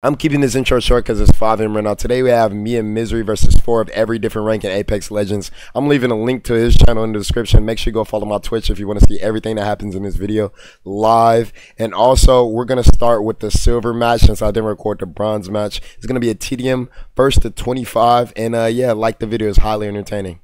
I'm keeping this intro short because it's 5 a.m. right now. Today we have me and Mizery versus four of every different rank in Apex Legends. I'm leaving a link to his channel in the description. Make sure you go follow my Twitch if you want to see everything that happens in this video live. And also, we're going to start with the silver match since I didn't record the bronze match. It's going to be a TDM first to 25. And uh, yeah, like the video is highly entertaining.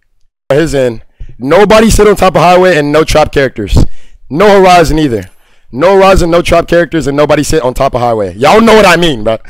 Here's in. Nobody sit on top of highway and no trap characters. No horizon either. No Horizon, no trap characters, and nobody sit on top of highway. Y'all know what I mean, but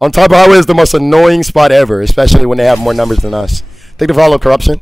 on top of highway is the most annoying spot ever, especially when they have more numbers than us. Think of follow corruption.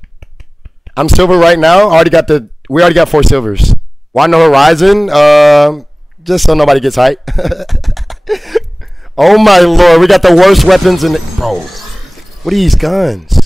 I'm silver right now. I Already got the. We already got four silvers. Why no Horizon? Um, just so nobody gets hype. oh my lord, we got the worst weapons in. The, bro, what are these guns?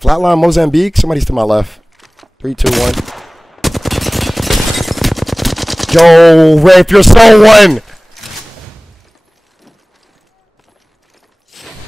Flatline Mozambique. Somebody's to my left. Three, two, one. Yo, Wraith, you're so one.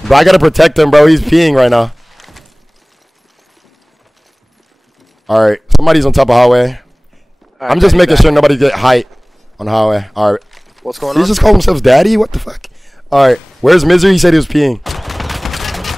Bro, I gotta protect him, bro. He's peeing right now. Alright, somebody's on top of highway. Right, I'm just making back. sure nobody get height on highway. Alright. What's going He on? just called himself daddy? What the fuck? Alright, where's Mizery? He said he was peeing.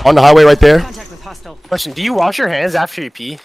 On the highway right there. Contact with hostile. Question: Do you wash your hands after you pee?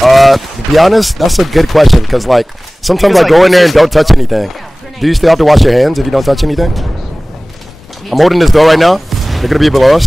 Uh, to be honest, that's a good question because like sometimes Because, I go in there and don't touch anything. Do you still have to wash your hands if you don't touch anything? I'm holding this door right now. They're gonna be below us.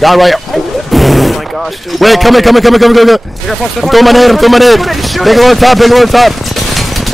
Guy right. Oh my gosh, dude. Wait, come in, come in, come in, come in, come in. I'm throwing my nade. I'm throwing my nade. Bigelow on top. Bigelow on top.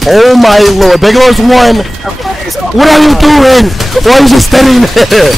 Oh my lord, Bigelow's one. What are you doing? Why are you just standing there?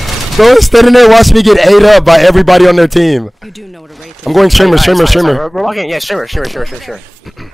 Bro, standing there, watch me get ate up by everybody on their team. You do know what a wraith is. I'm going streamer, streamer, streamer. We're, we're walking. Yeah, streamer, streamer, streamer, streamer, streamer.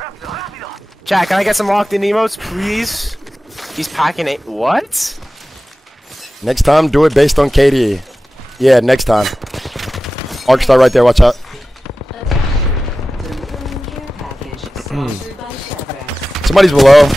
Chat, can I get some locked in emotes, please? He's packing it. What? Next time, do it based on KD. Yeah, next time. Arc star right there, watch out. Hmm. Somebody's below.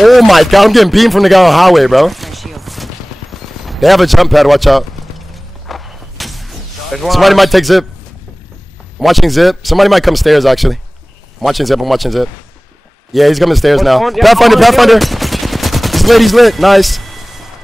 Oh my god, I'm getting beamed from the guy on highway, bro. They have a jump pad, watch out. Somebody on might take zip. I'm watching zip. Somebody might come stairs, actually. I'm watching zip, I'm watching zip. Yeah, he's coming stairs One- now. one- yeah, Pathfinder, one, yeah. Pathfinder. He's lit, he's lit. Nice.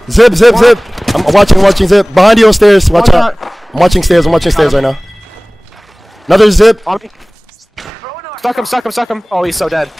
Zip, zip, zip. I'm watching, watching zip. Behind you on stairs, watch out. I'm watching stairs, I'm watching stairs right now. Another zip. On. Stuck him, stuck him, stuck him. Oh, he's so dead.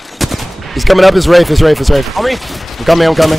He's coming up. It's Wraith. It's Wraith. It's Wraith. I'm coming. I'm coming.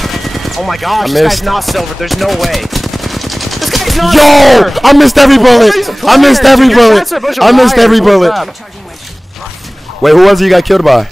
Oh my gosh, I this missed. guy's not silver. There's no way. This guy's not Yo! silver. I missed every bullet. I missed every Your bullet. chat's a bunch of I missed every bullet. up? Charging my shield. Wait, who was it you got killed by?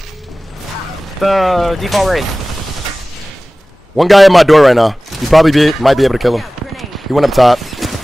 The default rate. One guy at my door right now. You probably be might be able to kill him. He went up top.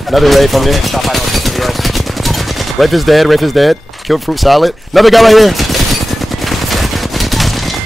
Another Wraith on me. Stop, I don't see videos. Wraith is dead. Wraith is dead. Killed fruit salad. Another guy right here.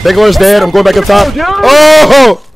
Bigelower's dead. I'm going back up top. Oh!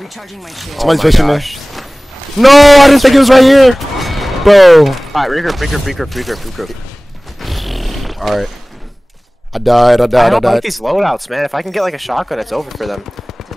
Recharging my shield. Somebody's Oh my fishing there. No, I didn't think it was right here. Bro. Alright, regroup, regroup, regroup, regroup, regroup. All right. I died. I died, I died. I, don't like these loadouts, man. If I can get like a shotgun, it's over for them.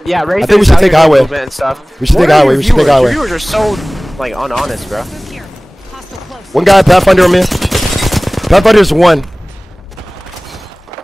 Yeah, right. I think we should take highway. And stuff. We should take highway, we should take highway. Your viewers are so like unhonest, bro. Move here. Hostile close. One guy Pathfinder on me. Pathfinder's one.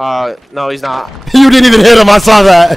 Uh, no, he's not. You didn't even hit him. I saw that.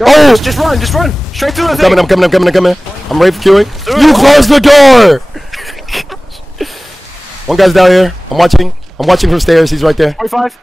oh! Just, just run, just run, straight through the I'm thing. coming, I'm coming, I'm coming, I'm coming. I'm rape queuing. You closed the door! One guy's down here. I'm watching. I'm watching from stairs. He's right there. 45.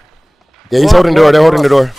Yeah, he's holding the door. They're holding the door.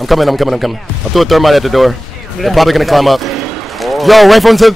I'm coming, I'm coming, I'm coming. I'll throw a thermite at the door. They're probably gonna climb up. Yo, right from tip.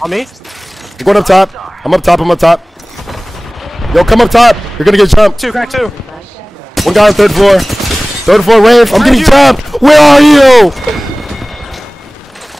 On me. I'm going up top. I'm up top, I'm up top. Yo, come up top. You're gonna get jumped. Two, crack two. One guy on third floor. Third floor, Wraith. I'm getting jumped. Where are you?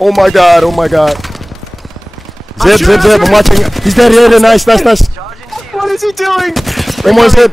Oh my god, oh my god. Zip, zip, zip. I'm watching. He's dead, yeah, yeah, nice, nice, nice. What is he doing? One more zip.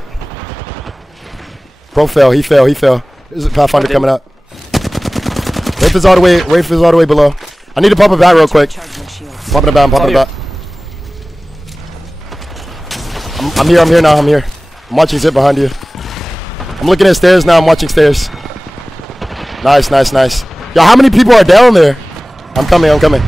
Bro fell, he fell, he fell. There's a Pathfinder coming up. Wraith is all the way, Wraith is all the way below. I need to pop a bat real quick. Charge my shield. Popping a bat. I'm popping it Tell back. I'm, I'm here, I'm here now, I'm here. I'm watching zip behind you. I'm looking at stairs now, I'm watching stairs. Nice, nice, nice. Yo, how many people are down there? I'm coming, I'm coming.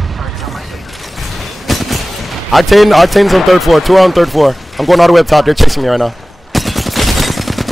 Octane, Octane's on third floor, two are on third floor. I'm going all the way up top, they're chasing me right now.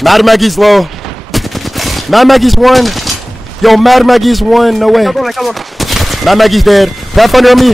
Mad Maggie's low. Mad Maggie's one. Yo, Mad Maggie's one. No way. Come on, come on. Mad Maggie's dead. Pathfinder on me.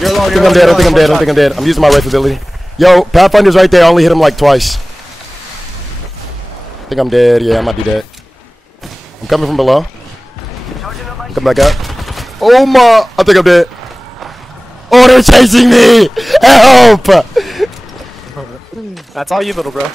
You're low. I think I'm dead. I think I'm dead. I think I'm dead. I'm using my rifle ability. Yo, Pathfinder's right there. I only hit him like twice. I think I'm dead. Yeah, I might be dead. I'm coming from below. Come back up. Oh my! I think I'm dead. Oh, they're chasing me! Help! That's all you, little bro.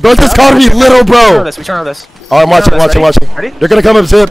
Bro just called me little We turn on bro. this. We turn on this. Oh, I'm watching, watching, watching. Ready? They're gonna come up zip.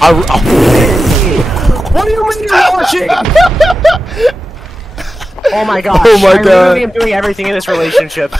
I, What do you watching? oh my gosh. Oh my I God. literally am doing everything in this relationship.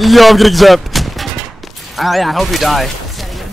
yo, I'm getting zapped. Ah, yeah, I hope you die.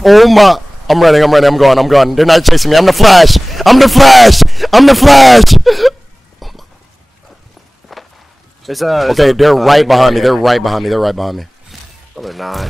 Oh my! I'm running. I'm running. I'm going. I'm going. They're not chasing me. I'm the Flash. I'm the Flash. I'm the Flash. There's a. there's Okay, a- they're uh, right behind me. here. They're right behind me. They're right behind me. No, they're not.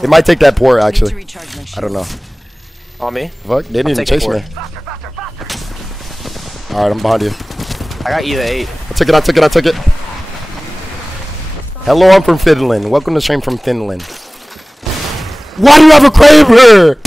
They might take that port actually. recharge my shield. I don't know. On me. Fuck, they didn't even taking chase me. All right, I'm behind you. I got you the eight. I took it. I took it. I took it. Hello, I'm from Finland. Welcome to stream from Finland. Why do you have a Kraber?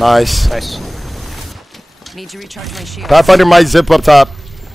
Nice. Nice. Need to recharge my shield. Pathfinder might zip up top.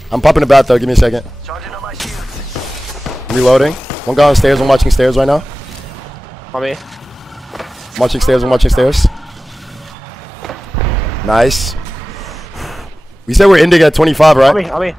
I'm popping the bat though. Give me a second. Reloading. One guy on stairs. I'm watching stairs right now. On me. I'm watching stairs. I'm watching stairs. Nice. We said we're ending at 25, On right? me. On me.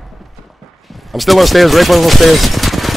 I'm still on stairs. Wraith is on stairs.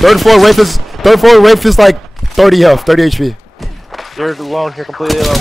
Third floor. Wraith is third floor. Wraith is like 30 health, 30 HP. You're alone. You're completely alone.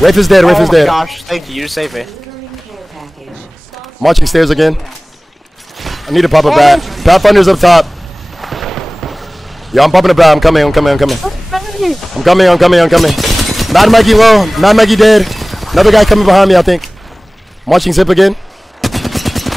Wraith is dead. Wraith oh is my dead. gosh. Thank you. You just saved me. I'm watching stairs again. I need to pop a bat. Pathfinder's up top. Yeah, I'm popping a bat. I'm coming. I'm coming. I'm coming. I'm coming. I'm coming. I'm coming. Mad Maggie low. Mad Maggie dead. Another guy coming behind me. I think. I'm watching zip again.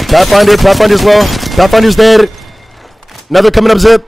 Pathfinder. Pathfinder's low. Pathfinder's dead. Another coming up zip.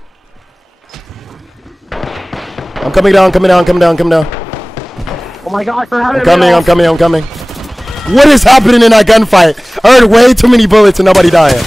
I'm coming down. Coming down. Coming down. Coming down. Oh my god. For having I'm coming, I'm coming, I'm coming. What is happening in that gunfight? I heard way too many bullets and nobody dying.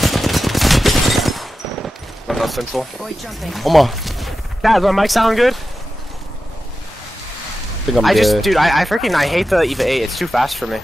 I'm not central. Void jumping. Oh my, I Dad, does my mic sound good? think I'm I just, dude, I, I freaking, I hate the EVA 8. It's too fast for me.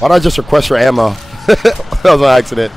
Why don't I just request for ammo? that was an accident.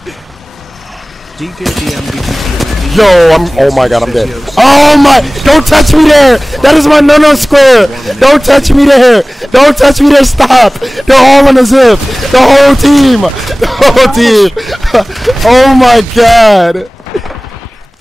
Yo, I'm, oh my god, I'm dead. Oh my, don't touch me there. That is my no-no square. Don't touch me there. Don't touch me there, stop. They're all on the zip. The whole team. The whole team. oh my god.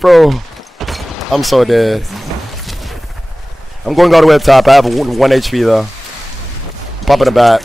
Bro, I'm so dead. I'm going all the way up top. I have one, HP though. Popping a bat.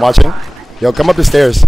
Watching. Yo, come up the stairs.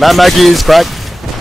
Mad Maggie's cracked.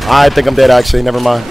I think I'm dead actually. Never mind.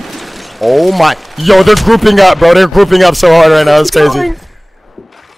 Oh my. Yo, they're grouping up, bro. They're grouping up so hard right now. It's crazy.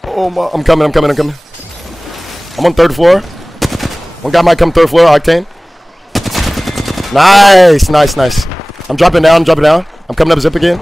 Oh my. I'm coming. I'm coming. I'm coming. I'm on third floor. One guy might come third floor. Octane. Nice. Nice. Nice. I'm dropping down. I'm dropping down. I'm coming up zip again.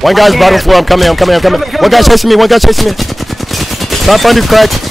One guy's bottom floor. I'm coming. I'm coming. I'm coming. One guy's chasing me. One guy's chasing me. Top under cracked.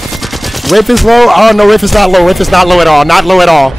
Wraith is low. Oh no, Wraith is not low. Wraith is not low at all. Not low at all.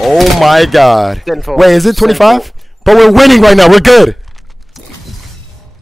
Oh my god. Sinful. Wait, is it 25? But we're winning right now. We're good.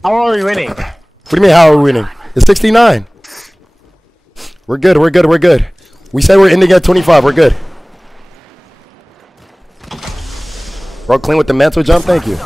How are we winning? What do you mean? How are we winning? It's 69. We're good. We're good. We're good. We said we're ending at 25. We're good. Bro, clean with the mantle jump. Thank you.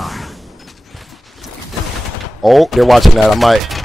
Oh, they're watching that. I might.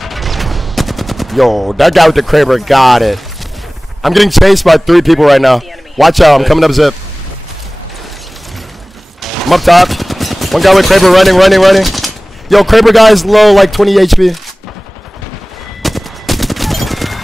Yo, that guy with the Kraber got it. I'm getting chased by three people right now. Watch out. I'm coming up zip. I'm up top. One guy with Kraber running, running, running. Yo, Kraber guy is low, like 20 HP.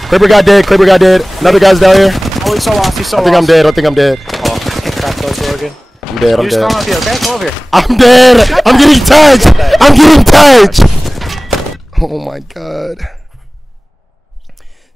Kraber got dead. Kraber got dead. Another guy's down here. Oh, he's so lost. He's so I think I'm dead. I think I'm dead. Oh, I can't crack those again. I'm dead. I'm You just come dead. up here, okay? Come over here. I'm dead. I'm getting touched. I'm getting touched. Oh my god.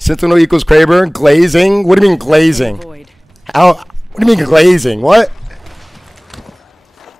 Sentinel equals Kraber. Glazing. What do you mean glazing? Void. How? What do you mean glazing? What?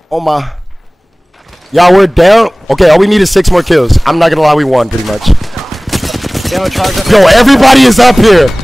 Oh my. Y'all, we're down. Okay, all we need is six more kills. I'm not gonna lie, we won pretty much. They have a charge up Yo, everybody is up here.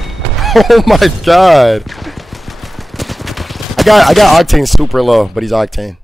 Oh my god. I got I got Octane super low, but he's Octane.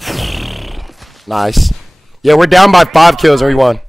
Nice. Yeah, we're down by five kills and we won.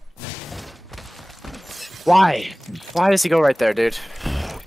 Why? Why does he go right there, dude?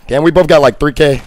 Damn, we both got like 3k.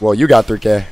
Well, you got 3k.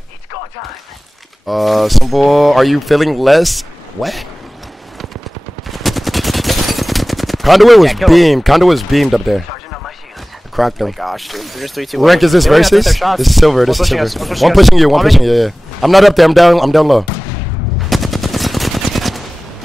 Uh, simple. Are you feeling less? What? Conduit was Yeah, kill him. beamed. Conduit was beamed up there. Cracked him. Gosh, dude. They're just three, two, What rank is this They don't have to versus? hit their shots. This is silver. This is silver. us, one pushing One us. pushing you. One On me. pushing you. Yeah, yeah. I'm not up there. I'm down. I'm down low.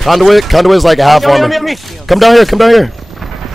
Conduit. Conduit is like half On me, on on me, me. on me. Come down here. Come down here.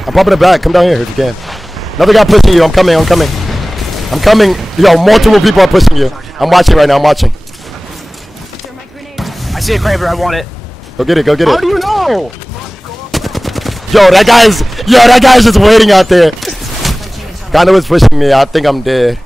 I'm popping it back. Come down here if you can. Another guy pushing you. I'm coming. I'm coming. I'm coming. Yo, multiple people are pushing you. I'm watching right now. I'm watching. Throw my grenade. I see a Kraber. I want it. Go get it. Go get it. How it. do you know? Yo, that guy's. Yo, that guy's just waiting out there. Punching a tunnel. Conduit's pushing me. I think I'm dead.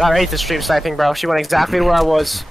I hate the stream sniping, bro. She went exactly where I was.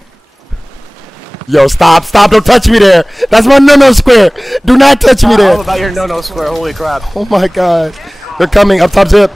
Yo, stop. Stop. Don't touch me there. That's my no-no square. Do not touch me All there. about your no-no square. Holy crap. Oh my god. They're coming up top zip.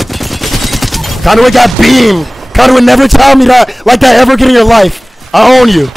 Conduit got beamed. Conduit never tell me that like that ever again in your life. I own you.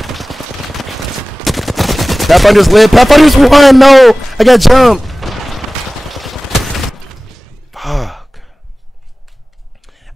Pathfinder's lit. Pathfinder's one. No. I got jumped. Fuck.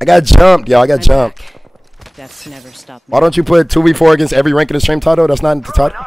I got jumped, y'all. I got jumped. Back. That's never stopped. Why don't you put 2v4 against every rank in the stream title? That's not in the title.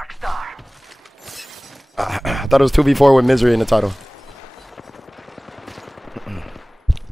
I thought it was 2v4 with Mizery in the title.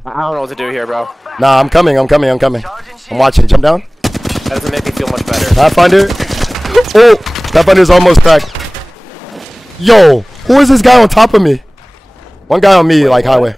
I don't know what to do here, bro. Nah, I'm coming. I'm coming. I'm coming. I'm watching. Jump down. That doesn't make me feel much better. Pathfinder. Oh, Pathfinder's almost cracked. Yo, who is this guy on top of me? One guy on me, like what? highway.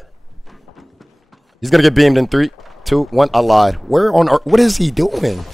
He's gonna get beamed in three, two, one. I lied. Where on earth? What is he doing?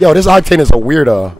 Yo, this Octane is a weirdo.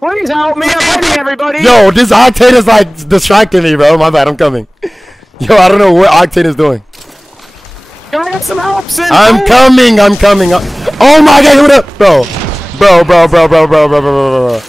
Please help me. I'm fighting everybody. Yo, this Octane is like distracting me, bro. My bad. I'm coming. Yo, I don't know what Octane is doing. Can I get some help, Sin? I'm Oh. coming. I'm coming. Uh, oh my god, what up, bro? Bro, bro, bro, bro, bro, bro, bro, bro, bro.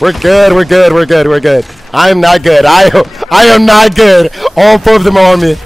We're good. We're good. We're good. We're good. I am not good. I I am not good. All four of them are on me.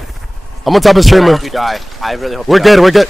I'm on top of streamer. you die. I really hope We're good. We're good.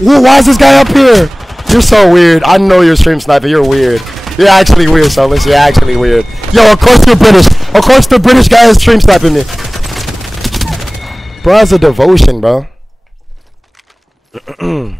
Ooh, why is this guy up here? You're so weird. I know you're stream sniper. You're weird. You're actually weird, Solus. You're actually weird. Yo, of course you're British. Of course the British guy is stream sniping me. Bro, that's a devotion, bro.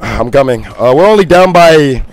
I'm coming. Uh, we're only down by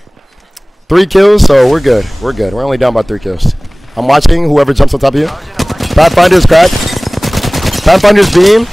three kills, so we're good. We're good. We're only down by three kills. I'm watching whoever jumps on top of you. Pathfinder's cracked. Pathfinder's beam.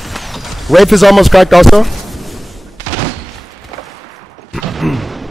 Wraith is almost cracked also.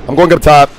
I'm going up top.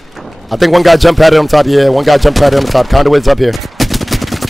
I think one guy jump padded on top. Yeah, one guy jump padded on top. Conduit's up here.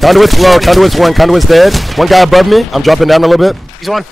Conduit's low. Conduit's one. Conduit's dead. One guy above me. I'm dropping down a little bit. He's one.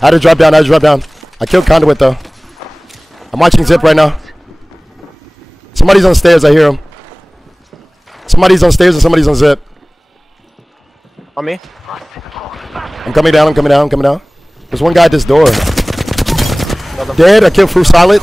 I had to drop down. I had to drop down. I killed Conduit though. I'm watching Zip right now. Somebody's on stairs. I hear him. Somebody's on stairs and somebody's on Zip. On me. I'm coming down. I'm coming down. I'm coming down. There's one guy at this door. Dead. I killed Fruit Solid.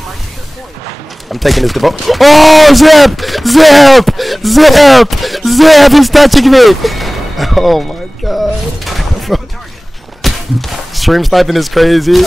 I'm taking this devo. Oh, Zip! Zip! Zip! Zip! He's touching me! Oh my god. Stream sniping is crazy.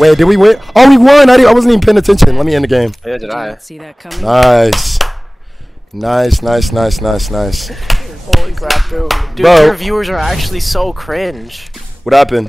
Wait, did we win? Oh, we won! I, I wasn't even paying attention. Let me end the game. Yeah, did I? See that coming? Nice. Nice, nice, nice, nice, nice. Holy crap, dude. Dude, Bro. your viewers are actually so cringe. What happened?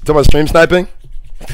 Talking about stream sniping?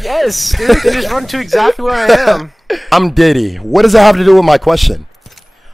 Yes, dude. They just run to exactly where I am. I'm Diddy. What does that have to do with my question?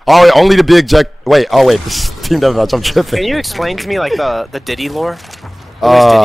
Oh, wait, only the big jack. Wait, oh wait, this is team deathmatch. I'm tripping. Can you explain to me like the the Diddy lore? Who is Uh,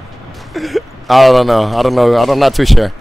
I don't know. I don't know. I'm not too sure.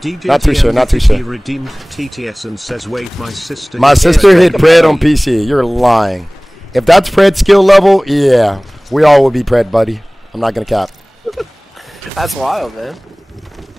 DJ Not too sure, not too sure. redeemed TTS and says, "Wait, my sister." My sister hit Pred on PC. You're lying. If that's Pred skill level, yeah, we all would be Pred, buddy. I'm not gonna cap, That's wild, man.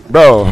bro.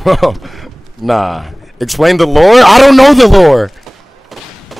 nah. Explain the lore. I don't know the lore.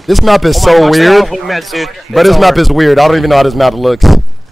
This map is Oh so gosh, weird. have dude. But It's this map is weird. I don't even know how this map looks.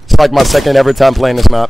It's like my second ever time playing this map.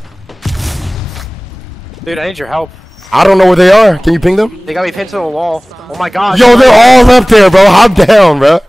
Dude, I need your help. I don't know where they are. Can you ping them? They got me pinned to the wall. Oh my god. Yo, they're all up there, bro. Hop down, bro.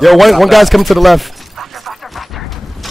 Yo, one, one guy's coming to the left.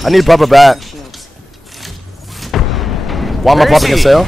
I need Bubba back. Why am I Where is popping a he? sale?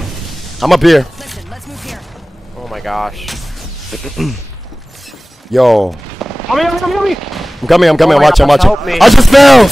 I'm up here. Listen, here. Oh my gosh. Yo. Come here, come here, I'm coming, I'm coming, Oh I'm my watching, I'm watching. help me. I just fell!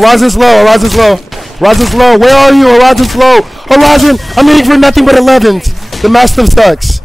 Horizon's low, Horizon's low. Horizon's low. Where are you? Horizon's low. Horizon, I'm eating for nothing but 11s. The Mastiff sucks.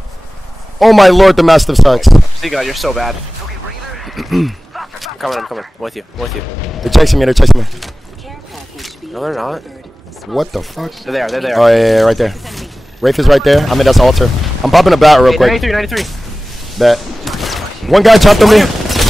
Oh my lord, the Mastiff sucks. See, God, you're so bad. I'm coming, I'm coming. I'm with you, I'm with you. They're chasing me, they're chasing me. No, they're not. What the fuck? They're there, they're there. Oh, yeah, yeah, yeah, right there. Wraith is right there. I'm mean, that's Alter. I'm popping a bat real Hey, quick. 93, 93. Bet. One guy chopped on me.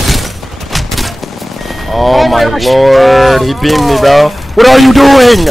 Oh, Oh my lord. He beamed me, bro. What are you doing?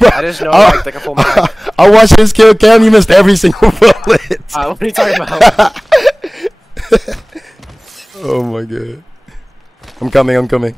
I just know, like, like a full mag. I watched his kill cam. You missed every single bullet. Uh, what are you talking about? oh my god. I'm coming. I'm coming.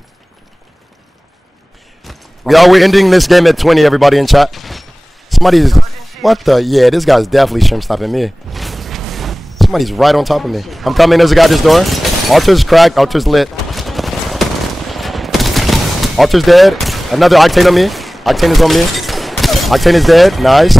Y'all, we're ending this game at 20. Everybody in chat. Somebody's. What the? Yeah, this guy's definitely shrimp stopping me. Somebody's right on top of me. I'm coming. There's a guy at this door. Alter's cracked. Alter's lit. Alter's dead. Another Octane on me. Octane is on me. Octane is dead. Nice.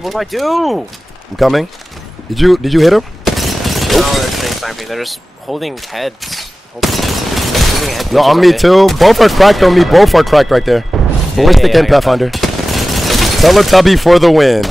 what do I do? I'm coming. Did you did you hit him? No, they're string sniping. They're just holding heads. Holding, holding head No, on me too. Both are cracked on me. Both are cracked right there. Ballistic yeah, and I got Pathfinder. Teletubby for the win.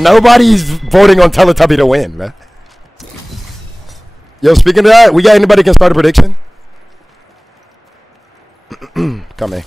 Nobody's voting on Teletubby to win, man. Yo, speaking of that, we got anybody can start a prediction? Coming.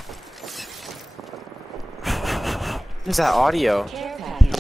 What is that audio?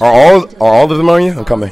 Are all are all of them on you? Oh, I'm coming.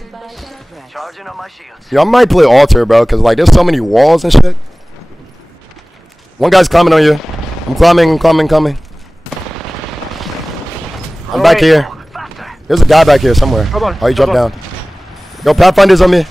Yo, I might play Alter, bro, cause like there's so many walls and shit. One guy's climbing on you. I'm climbing, I'm climbing, coming. I'm back Alright. here. There's a guy back here somewhere. Hold on, Oh, he dropped hold down. Yo, Pathfinder's on me.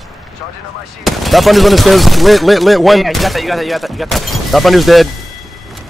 Pathfinder's on the stairs. Lit, lit, lit. One. Yeah, you got that, you got that, you got that, you got that. Pathfinder's dead.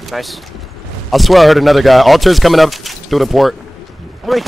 Nice. I swear I heard another guy. Alter's coming up through the port. Wait.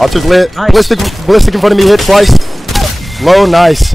Alter's lit. Nice. Ballistic, ballistic in front of me. Hit twice. Low, nice.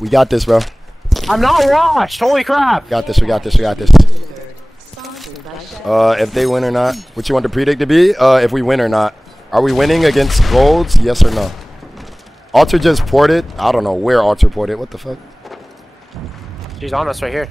We got this, bro. I'm not washed. Holy crap. Got this. We got this. We got this. Uh, if they win or not. What you want the predict to be? Uh, if we win or not. Are we winning against golds? Yes or no? Alter just ported. I don't know where Alter ported. What the fuck? She's on us right here.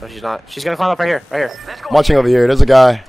No, she's not. She's gonna climb up right here, right here. I'm watching over here. There's a guy.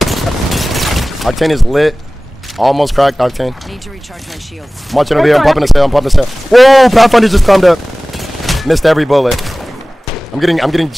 Octane is lit. Almost cracked Octane. Need to recharge my shields. I'm watching over here. I'm popping a sail. I'm popping a sail. Whoa! Pathfinder just climbed up. Missed every bullet. I'm getting I'm getting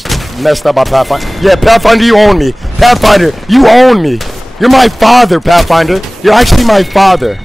messed up by Pathfinder. Yeah, Pathfinder, you own me. Pathfinder, you own me. You're my father, Pathfinder. You're actually my father.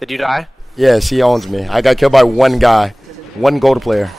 Did you die? Yes, he owns me. I got killed by one guy, one gold player.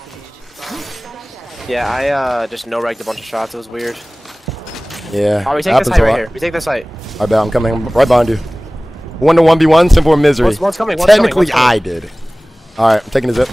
Yeah, I uh just no ranked a bunch of shots. It was weird. Yeah. Oh, we take this site right here. We take this site. I bet I'm coming. Right behind you. One to one v one, simple Mizery. One's- one's coming, one's Technically, one's coming. I did. All right, I'm taking the zip.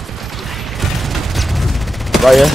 Right here.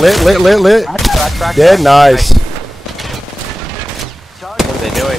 Lit, lit, lit, lit. Dead, nice. What are they doing?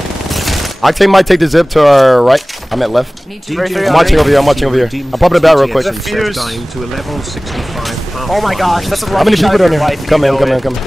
Octane might take the zip to our right. I'm at left. Need to I'm yeah. watching over here. I'm watching over here. I'm popping it back real quick. There's a fuse. Dying to a level 65 Oh my gosh, that's a How many people down your here? life, Come in, come in, come in.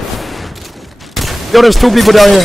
Yo, there's two people down here.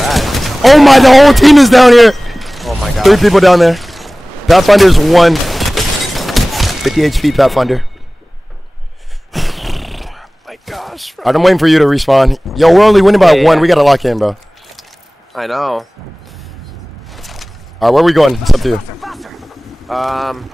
Oh my, the whole team is down here. Oh my god. Three people down there. Pathfinder's one. 50 HP Pathfinder. Oh my gosh. bro. Alright, I'm waiting for you to respawn. Yo, we're only winning by Yeah, one. yeah. We gotta lock in, bro. I know. Alright, where are we going? It's up to you. Um,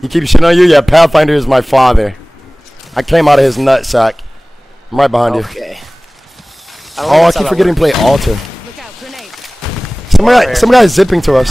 He keeps shitting on you? Yeah, Pathfinder is my father. I came out of his nutsack. I'm right behind you. okay. Oh, I keep forgetting to play Alter. Look out, grenade. Some guy, some guy is zipping to us.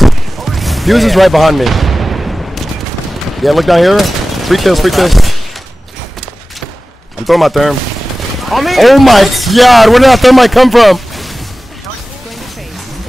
Fuse is right behind me. Yeah, look down here. Free kills, free kills. I'm throwing my therm. On! Oh my god, where did that thermite come from?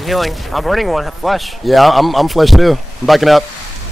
Healing. I'm burning one flesh. Yeah, I'm I'm flesh too. I'm backing up.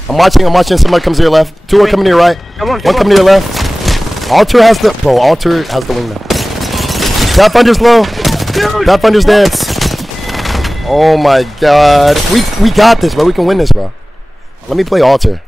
I'm watching, I'm watching somebody comes to your left. Two are coming to your right. Come on, One come coming to your left. Alter has the bro, Alter has the wing now. Pathfinder's low. Pathfinder's dance. Oh my god. We we got this, bro. We can win this, bro. Let me play Alter.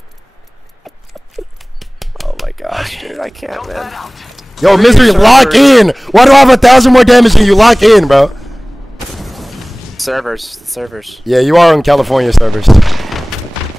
Oh my gosh, dude, I can't, man. Yo, Mizery, lock in. Why do I have a thousand more damage than you? Lock in, bro. Servers, servers. Yeah, you are on California servers.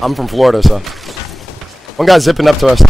I'm from Florida, so. One guy's zipping up to us.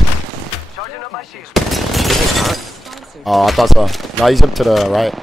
Oh, I thought so. No, he's up to the right.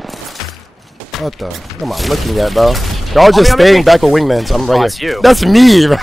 What the? What am I looking at, bro? Y'all just me, on me, staying me. back with wingmans. I'm right Oh, here. that's you. That's me, bro.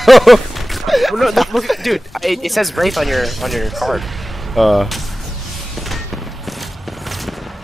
Well, no, look, look, dude, it, it says Wraith on your on your card. uh.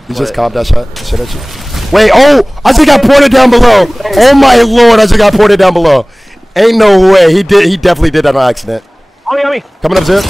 You just What? copped that shot. Shit at you. Wait, oh! I just got ported down below. Oh my lord! I just got ported down below. Ain't no way. He did. He definitely did that on accident. On me, on me. Coming up, Zip.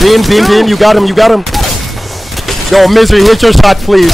Beam, beam, beam. You got him. You got him. Yo, Mizery, hit your shot, please.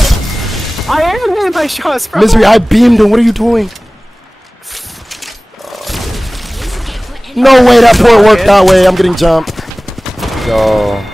I am hitting my shots, bro. Mizery, I beamed him. What are you doing? No way that port worked that way. I'm getting jumped. Yo.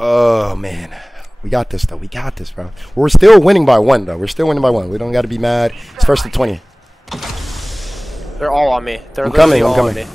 Oh, man. We got this, though. We got this, bro. We're still winning by one, though. We're still winning by one. We don't got to be mad. It's first to 20. They're all on me. They're I'm coming, I'm all coming. on me.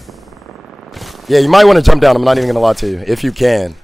Yeah, you might want to jump down. I'm not even going to lie to you. If you can.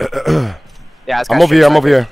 Yeah, it's I'm over here. I'm over here.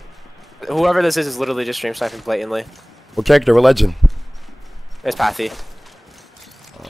Whoever this is is literally just stream sniping blatantly. What character? What legend? It's Pathy.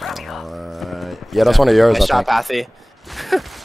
Uh, yeah, that's one of yours, Nice I shot. Pathy.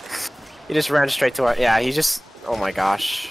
he just ran straight to our. Yeah, he just. Oh my gosh.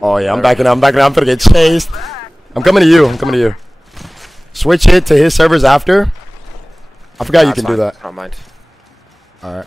Oh yeah, I'm backing up. I'm backing up. I'm gonna get chased. I'm coming to you. I'm coming to you. Switch it to his servers after. I forgot you can do that. I don't mind. All right.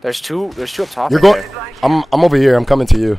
There's two. There's two up top. You're right going. there. I'm. I'm over here. I'm coming to you.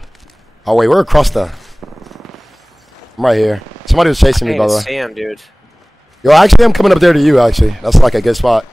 Oh wait, we're across the. I'm right here. Somebody was chasing me by the way. him, dude. Yo, actually, I'm coming up there to you. Actually, that's like a good spot.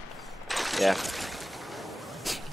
Yeah.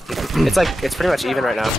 It's like it's pretty much even right now.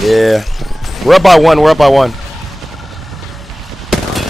Yeah. We're up by one. We're up by one.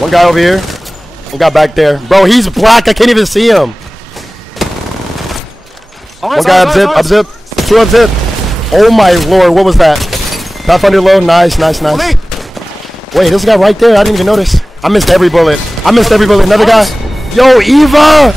One guy over here. One guy back there. Bro, he's black. I can't even see him. Oh, one guy up zip, up zip, two up zip. Oh my lord, what was that? Pathfinder low, nice, nice, nice. Wait, this guy right there, I didn't even notice. I missed every bullet. I missed every bullet. Another guy. Yo, Eva!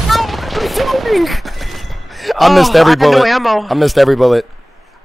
I missed Oh, every I had no bullet. I missed every bullet.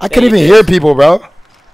I couldn't even did. hear people, bro.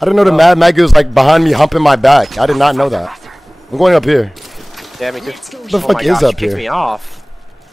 I didn't know the Mad Maggie was like behind me humping my back. I did not know that. I'm going up here. Yeah, me too. What the Oh fuck my is gosh, up you kicked here? me off.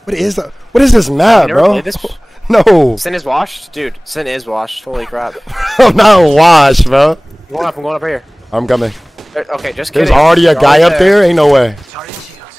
What is that? What is this map, You never bro? played this? No, Sin is washed, dude. Sin is washed. Holy crap. I'm not washed, bro. I'm going up. I'm going up here. I'm coming. There- Okay, just There's kidding. already a You're guy already up there. Ain't no way.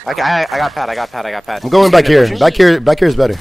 I, I, I got pad. I got pad. I got pad. I'm going back here. Back here. Back here is better.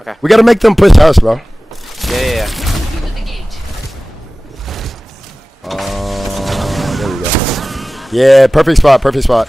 Okay. We gotta make them push us, bro. Yeah, yeah, yeah. Uh, there we go. Yeah, perfect spot. Perfect spot.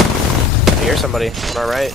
I hear somebody. Am I right?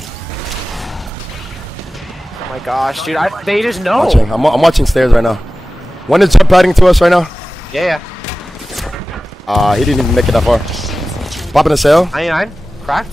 Oh my gosh, dude! I, they just know. Watching. I'm, I'm watching stairs right now. One is jump padding to us right now. Yeah, yeah. Uh, he didn't even make it that far. Popping a sail. 99. Cracked.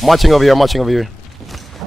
I'm watching over here. I'm watching over here.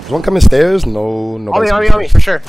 Is one coming stairs? No, no. On me, on me, on me, for sure.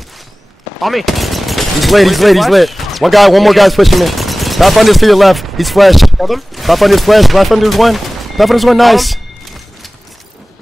On me. He's lit. He's lit. He's lit. One guy. One more guy's pushing me. Pathfinder's to your left. He's flesh. Hold him. Pathfinder's flesh. Pathfinder's one. Pathfinder's one. Nice.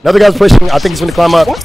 Another guy's pushing. I think he's gonna climb up. What?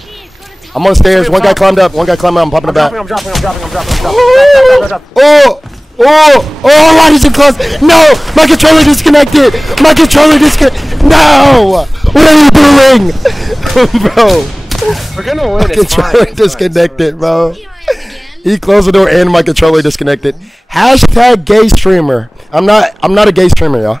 I'm on stairs. One guy climbed up. One guy climbed up. I'm popping I'm it back. I'm dropping, I'm dropping, I'm dropping, I'm dropping. Drop, drop, drop, drop, drop. Oh! Oh! Oh! oh why is it close? No! My controller disconnected! My controller disconnected! No! What are you doing? bro. We're gonna win. It's fine. Controller it's fine, it's disconnected, bro. Here I am again. He closed the door and my controller disconnected. Hashtag gay streamer. I'm not I'm not a gay streamer, y'all.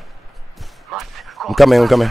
I'm coming, I'm coming.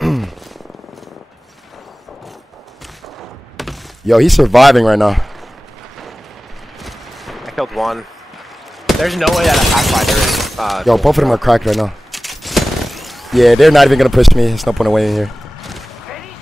Yo, he's surviving right now. I killed one. There's no way that a Pathfinder is. Uh, Yo, both of them are cracked right now. Yeah, they're not even gonna push me. There's no point in waiting here.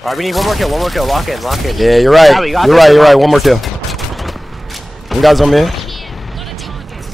Alright, we need one more kill, one more kill. Lock in, lock in. Yeah, you're Yeah, right. we got you're right. You're right. One more kill. You guy's on me. Here, got a target.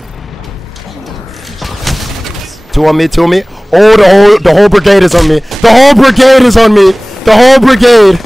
Two on me. Two on me. Oh, the whole the whole brigade is on me. The whole brigade is on me. The whole brigade.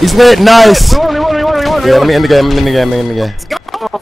He's lit. Nice. We won, we won, we won, we won. Yeah, let me end the game. End the game. End the game. Let's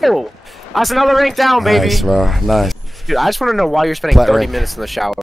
Go! That's another rank down, baby. Nice, bro. Nice. Dude, I just want to know why you're spending Plat 30 rank. minutes in the shower.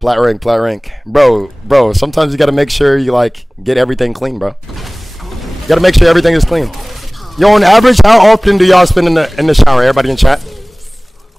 Plat rank. Plat rank. Bro, bro. Sometimes you gotta make sure you like get everything clean, bro. gotta make sure everything is clean. Yo, on average, how often do y'all spend in the in the shower? Everybody in chat.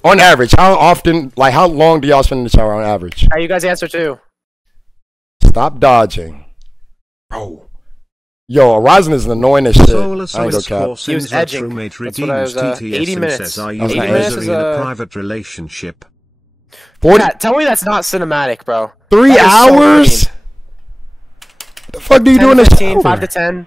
On average, how often, like, how long do y'all spend in the shower on average? How you guys answer too? Stop dodging, bro. Yo, Horizon is annoying as shit. I ain't Soulless cap. He was edging. That's what I was, uh, 80 minutes. says, Are 80 minutes Mizery is, in a uh, private relationship? Forty Pat, tell me that's not cinematic, bro. three that so hours. What the fuck do you 10 do in the 15, shower? 5 to 10.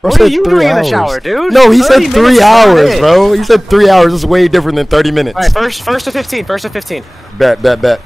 Bro What are you doing in the hours. shower, dude? No, he said three hours, bro. He said three hours is way different than thirty minutes. Alright, first, first to 15, first to 15. Bet, bet, bet.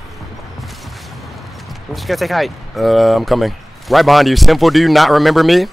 I'm just gonna take height. Uh, I'm coming. Right behind you. Simple, do you not remember me?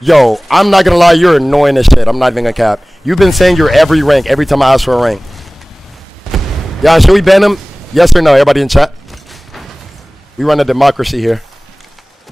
Yo, I'm not gonna lie, you're annoying as shit. I'm not even gonna cap. You've been saying you're every rank every time I ask for a rank. Yeah, should we ban him? Yes or no? Everybody in chat. We run a democracy here.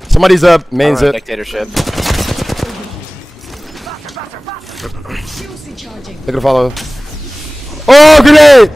Somebody's up, main Alright, zip. dictatorship. Shields recharging. Look at the follow. Oh, grenade!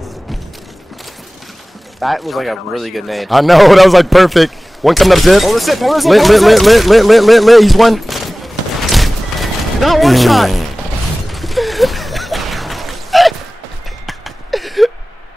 That was like a really good nade. I know, that was like perfect. One coming up zip. Hold this zip, hold this zip, Lit, lit, lit, lit, lit, lit, lit, lit. He's one. Not one shot.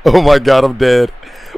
Oh my god, I'm dead.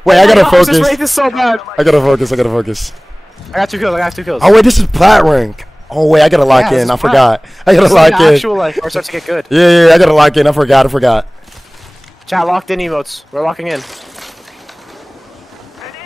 Wait, I Oh my gotta God, This focus. rate is so bad. I gotta focus. I gotta focus. I got two kills. I got two kills. Oh wait, this is plat rank. Oh wait, I gotta lock Yeah, in. I forgot. I gotta This lock in. actual like, or starts to get good. Yeah, yeah, yeah, I gotta lock in. I forgot. I forgot. Chat locked in emotes. We're locking in.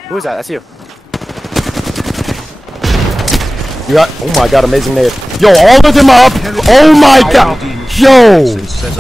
Who is that? That's you. You got. Oh my god, amazing nade. Yo, all of them are up. Oh my god. Yo,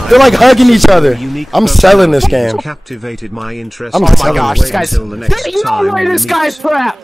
they're like hugging each other. I'm selling this game. Captivated my interest. I'm oh I selling will this guy's- until the next no way this guy's crap.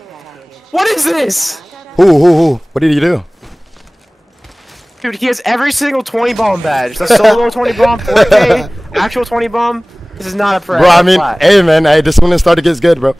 What is this? Who, who, who? What did he do? Dude, he has every single 20 bomb badge. The solo 20 bomb, 4K, actual 20 bomb. This is not a prep. Bro, I mean, flat. hey man, hey, this one is starting to get good, bro.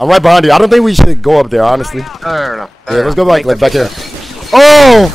I'm right behind you. I don't think we should go up there, honestly. No, no, no, no. Yeah, let's go back, like back here. Oh!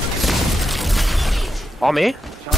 All me?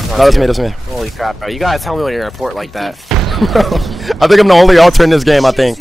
No, that's me, that's me. Holy crap, bro. You gotta tell me when you're gonna port like that. I think I'm the only alter in this game, I think.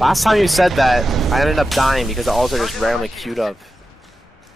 Last time you said that, I ended up dying because the alter just randomly queued up.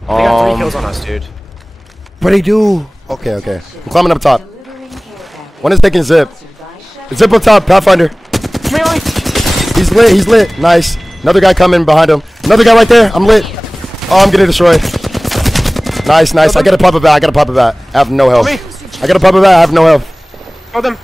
They got three Um, kills on us, dude. what they do? Okay, okay. I'm climbing up top. One is taking zip. Zip up top, Pathfinder. Really? He's lit, he's lit. Nice. Another guy coming behind him. Another guy right there. I'm lit. Oh, I'm getting destroyed. Nice, nice. I gotta pop it back. I gotta pop it back. I have no health. I gotta pop it back. I have no health. Kill them.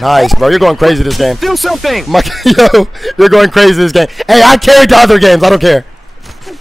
Nice, bro. You're going crazy this game. Do something! My, yo, you're going crazy this game. Hey, I carried the other games. I don't care.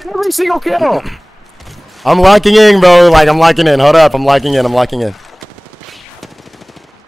Every single kill! I'm locking in, bro. Like, I'm locking in. Hold up. I'm locking in. I'm locking in.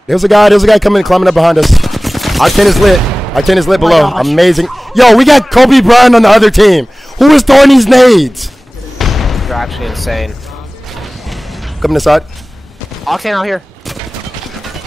There's a guy. There's a guy coming, climbing up behind us. Our 10 is lit. Our 10 is lit below. gosh. Amazing. Yo, we got Kobe Bryant on the other team. Who is throwing these nades? You're actually insane. Coming this side. Octane out here.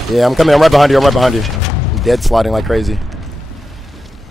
Yeah, I'm coming. I'm right behind you. I'm right behind you. I'm dead sliding like crazy.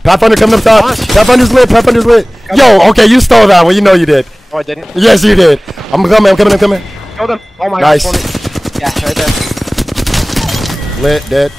Pathfinder coming up top. Pathfinder's lit. Pathfinder's lit. Yo, okay, you stole that one. You know you did. Oh, I didn't. Yes, you did. I'm coming. I'm coming. I'm coming. Kill them. Oh my Nice. god. 20. Yeah, right there. Lit, dead.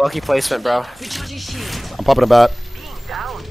Lucky placement, bro. I'm popping about.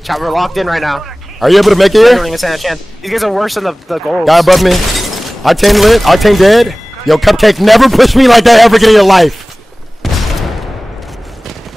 Chat, we're locked in right now. Are you able to make it We're here? doing stand a chance. These guys are worse than the, the goals. Guy above me. Octane lit. Octane dead. Yo, Cupcake, never push me like that ever again in your life.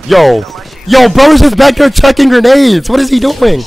Yo. Yo, bro is just back there chucking grenades. What is he doing?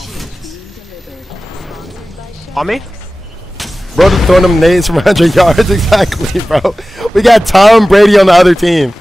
On me? Bro just throwing them nades from 100 yards. Exactly, bro. We got Tom Brady on the other team.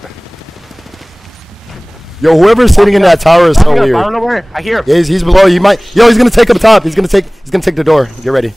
Yo, whoever's sitting in that tower is so weird. I don't know where. I hear him. Yeah, he's, he's below. You might. Yo, he's gonna take up top. He's gonna take. He's gonna take the door. Get ready.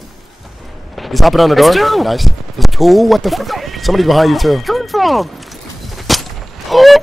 He's hopping on the door. Nice. It's two. What the? fuck? Somebody's behind you too. Coming from?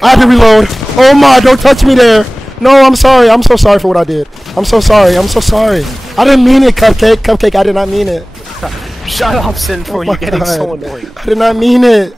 I have to reload. Oh my! Don't touch me there. No, I'm sorry. I'm so sorry for what I did. I'm so sorry. I'm so sorry. I didn't mean it, Cupcake. Cupcake. I did not mean it. Shut up, Sinful. Oh You're my getting so annoying. I did not mean it.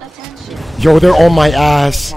Attention. Yo, they're on my ass.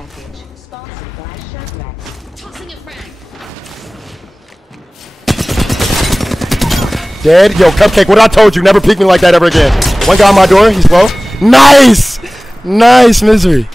Dead. Yo, Cupcake. What I told you. Never peek me like that ever again. One guy on my door. He's low. Nice. Nice Mizery.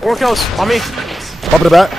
Four kills. On me. Pop the back.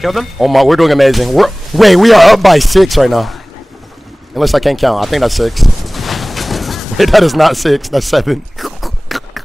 Kill them. Oh my, we're doing amazing. We're wait, we are up by six right now. Unless I can't count. I think that's six. Wait, that is not six. That's seven.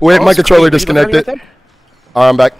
Wait, Oh, my controller crazy. You look disconnected. right? All right, I'm back.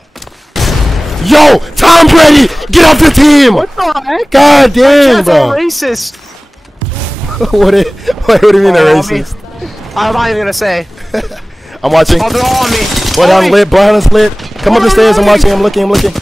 Yo, Tom Brady, get off the team! What the heck? God damn, bro. racist. what, do- what do you mean they're Oh, me. racist? I'm not even gonna say. I'm watching. Oh, they're all on me. What On lit. Come up the stairs. I'm watching. I'm looking. I'm looking.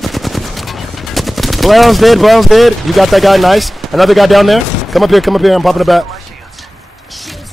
Brown's dead. Brown's dead. You got that guy. Nice. Another guy down there. Come up here. Come up here. I'm popping the bat.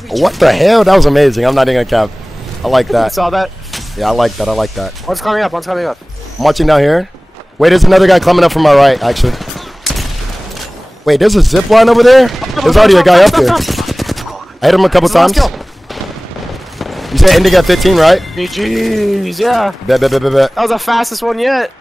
What the hell? That was amazing. I'm not even gonna cap. I like that. Saw that. Yeah, I like that. I like that. One's coming up. One's coming up. I'm watching down here. Wait, there's another guy coming up from my right, actually. Wait, there's a zip line over there? There's already a guy up there. I hit him a couple times. You said ending at 15, right? GG's, yeah. Bet, bet, bet, bet, bet. That was the fastest one yet.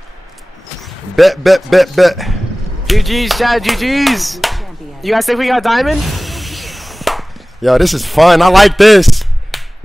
Bet, bet, bet, bet. GG's, Chad, GG's. You guys think we got diamond? Yo, this is fun. I like this.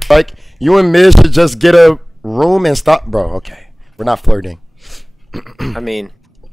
Like, you and Miz should just get a room and stop. Bro, okay. We're not flirting. I mean,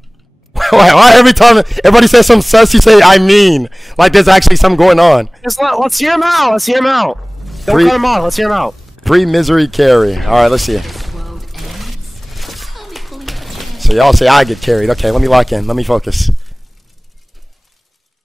why, why every time everybody says some sus, you say, I mean. Like, there's actually something going on. just let, let's hear him out. Let's hear him out. Don't Three- cut him off. Let's hear him out. Pre Mizery carry. All right, let's see. World ends. I'll be pulling up a chair. So, y'all say I get carried. Okay, let me lock in. Let me focus.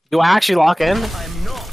Do I actually lock in?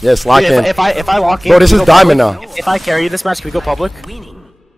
Yes, lock if, in. if I if I lock in, Bro, this is diamond public? now. If I carry you this match, can we go public?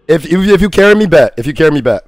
If, if, if you carry me, bet. If you carry me, bet.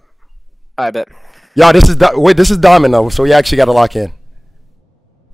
I bet. Y'all, this is di- wait. This is diamond though, so you actually got to lock in.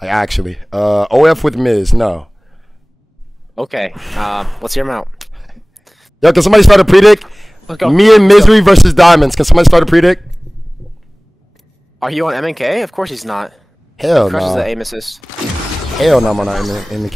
Like actually, uh, OF with Miz. No. Okay. Uh, let's hear him out. Yo, can somebody start a predict? Let's go. Me and Mizery versus Diamonds. Can somebody start a predict? Are you on MNK? Of course he's not. Hell Crushes the no. assist. Hell no, I'm not in,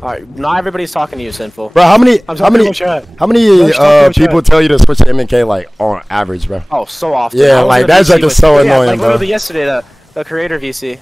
in the K. All right. Not everybody's talking to you, sinful. Bro, how many? I'm How many? to. How many I'm uh, people chat. tell you to switch to MK like on average, bro? Oh, so often. Yeah, like, that's, VC like, with- so yeah, annoying, like, bro. literally yesterday, the, the creator VC.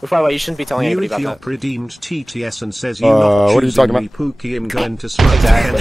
Which, by the way, you shouldn't be telling anybody about Newly that. redeemed TTS and says you Uh, not what are you talking choosing me, Pookie, I'm going to smoke Exactly.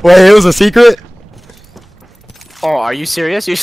Wait, it was a secret. oh, are you serious? You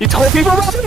you told people about it?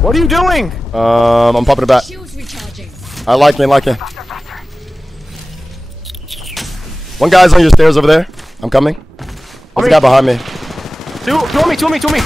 What are you doing? Um, I'm popping it back. I like it, like it. One guy's on your stairs over there. I'm coming. There's a guy behind me. Two, two on me, two on me, two on me.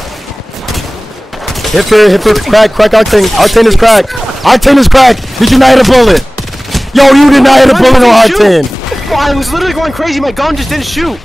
Hit for, hit for, crack, crack Octane. Octane is crack. Octane is crack. Did you not hit a bullet? Yo, you did not hit a bullet on Octane. Oh, I was literally going crazy. My gun just didn't shoot.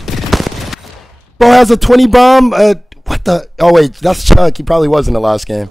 Bro has a 20 bomb. Uh, what the? Oh wait, that's Chuck. He probably was in the last game.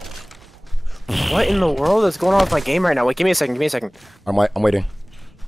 What in the world is going on with my game right now? Wait, give me a second. Give me a second. I'm, wait, I'm waiting.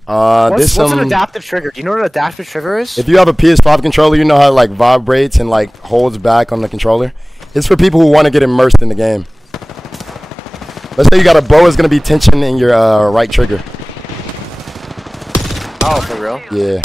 Uh, What's, this what's an um, adaptive trigger? Do you know what an adaptive trigger is? if you have a PS5 controller, you know how it like vibrates and like holds back on the controller. It's for people who want to get immersed in the game. Let's say you got a bow, it's gonna be tension in your uh, right trigger. oh, for real? Yeah.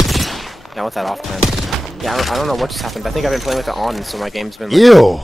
Yeah, I want that off then. Yeah, I don't, I don't know what just happened. I think I've been playing with it on, so my game's been. Like, Ew.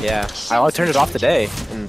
yeah, I turned it off today, and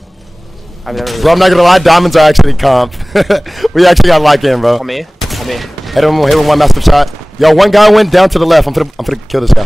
I've never. Really Bro, I'm not gonna lie, diamonds are actually comp. we actually got lock in, bro. On me, on me. Hit him, hit him with one massive shot. Yo, one guy went down to the left. I'm finna, I'm finna kill this guy.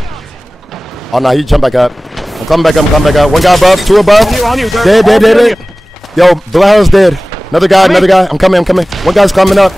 Oh no, he jumped back up. I'm coming back up, I'm coming back up. One guy above, two above. On you, on you, Dead, dead, dead, dead. Yo, Bloodhound's dead. Another guy, Coming. another guy. I'm coming, I'm coming. One guy's coming up.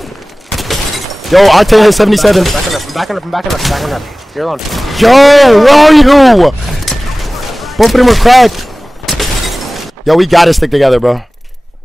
Yo, Octane hit 77. you. Backing up, I'm backing up, I'm backing up, I'm backing up. You're alone. Yo, where are you? Both of them were cracked. Yo, we gotta stick together, bro.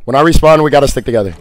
When I respawn, we gotta stick together.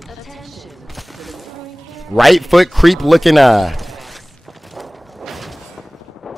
Right foot creep looking eye. Oh,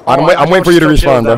I'm, Oh, wait, I I'm waiting for you to almost killed respawn, bro.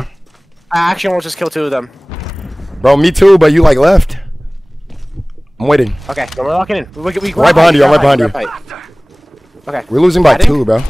I actually almost just killed two of them. Bro, me too, but you like left. I'm waiting. Okay, so we're locking in. We, we, we Right behind you, I'm right behind you. you. Okay, We're losing by two, bro.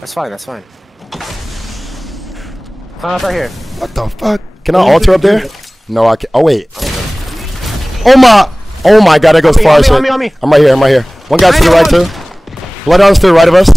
that's fine, that's fine. Climb up right here. What the fuck? Can I What do alter up there? you're No, I can't. Oh wait. Oh my. Oh my god, that goes far as shit. on me, on me. I'm right here. I'm right here. One guy's I to the right too. Bloodhound's to the right of us.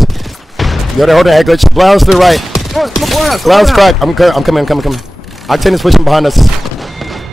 Yo, they're holding head glitch. Bloodhound's to the right. Bloodhound's cracked. I'm, I'm coming. I'm coming. Coming. Octane is pushing behind us.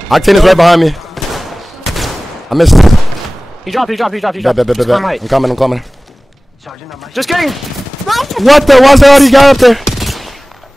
Octane is right behind me. I missed. He dropped, he dropped, he dropped, he dropped. bet, bet, bet, bet. I'm coming. I'm coming. Just kidding. What the? Why's that already guy up there?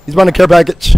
He's the care package.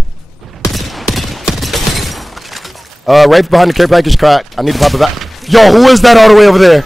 Uh, right behind the care package crack. I need to pop it back. Yo, who is that all the way over there?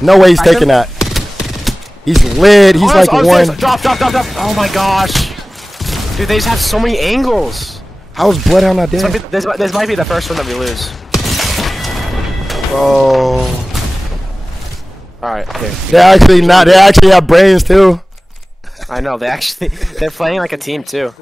No way he's taking that. He's lit. He's Oh, like oh, one. Drop, drop, drop, drop. Oh my gosh. Dude, they just have so many angles. How's Bloodhound not This might, be, dead? this, might- this might be the first one that we lose. Bro. Alright, okay. They're actually not. They actually have brains too. I know, they actually, they're playing like a team too.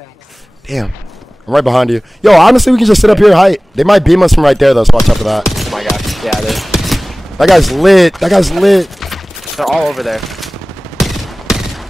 Damn. I'm right behind you. Yo, honestly, we can just sit up here height. They might beam us from right there though, so watch out for that. Oh my gosh. Yeah, they're, That guy's lit. That guy's lit. they're all over there.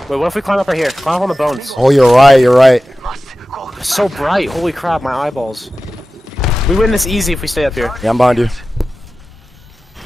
Wait, what if we climb up right here? Climb up on the bones. Oh, you're right. You're right. It's so bright. Holy crap, my eyeballs. We win this easy if we stay up here. Yeah, I'm behind you.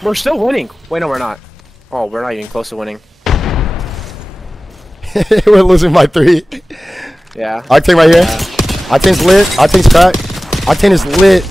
We're still winning. Wait, no, we're not. Oh, we're not even close to winning. We're losing by three. Yeah. I take right here. Octane's lit. Octane's cracked. Octane is lit.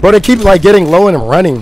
Bro, they keep like getting low and running.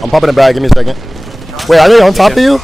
I'm popping it bag. Give me a second. Wait, are they on top of you?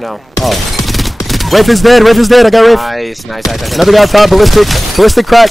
No. Oh. Wraith is dead. Wraith is dead. I got Wraith. Nice, nice, nice, nice. Another guy on top. Ballistic. Ballistic crack.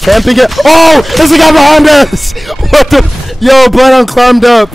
Camping it. Oh, there's a guy behind us. What the? Yo, Bloodhound climbed up.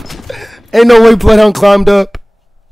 Ain't no way Bloodhound climbed up.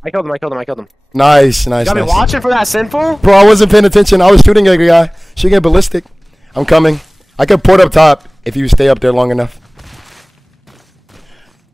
I killed him, I killed him, I killed him. Nice, nice, Got me nice. watching for that sinful? Bro, I wasn't paying attention. I was shooting at a guy. Shooting get ballistic. I'm coming. I could port up top if you stay up there long enough.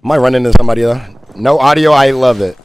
Am I running into somebody though? No audio. I love it.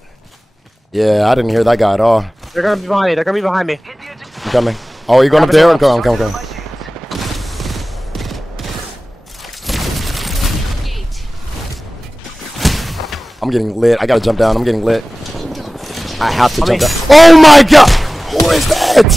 Yeah, I didn't hear that guy at all. They're gonna be behind me, they're gonna be behind me. I'm coming. Oh, you going up there? I'm coming. I'm coming. I'm coming. I'm getting lit. I gotta jump down. I'm getting lit. Bingo. I have to I mean- jump. Oh my god! Who is that?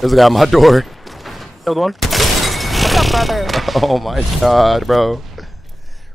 There's a guy at my door. Killed one. Oh my god, bro.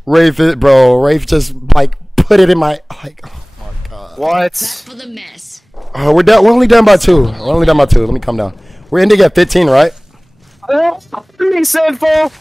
Wraith, it, bro. Wraith just like put it in my like. Oh my god. What? For the mess. Oh, we're down. We're only down by two. We're only down by two. Let me come down. We're ending at 15, right? Me sinful!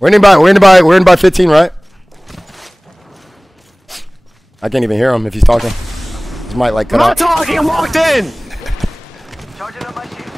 We're ending by. We're ending by. We're ending by 15, right? I can't even hear him if he's talking. He might like I'm cut not out. talking, I'm locked in!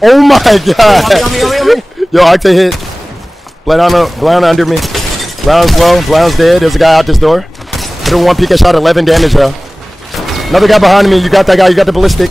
Oh my Yummy, yummy, god. yummy. Yo, Octa hit. Blood on, blood on under me. Brown's low. Brown's dead. There's a guy out this door. Hit him one peek. I shot 11 damage though. Another guy behind me. You got that guy. You got the ballistic.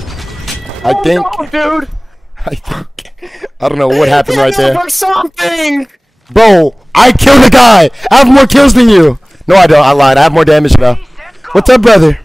I oh, think. Oh, dude! I think. I don't know what happened right there. For something! Bro, I killed the guy. I have more kills than you. No, I don't. I lied. I have more damage now. What's up, brother?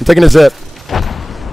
I'm taking a zip.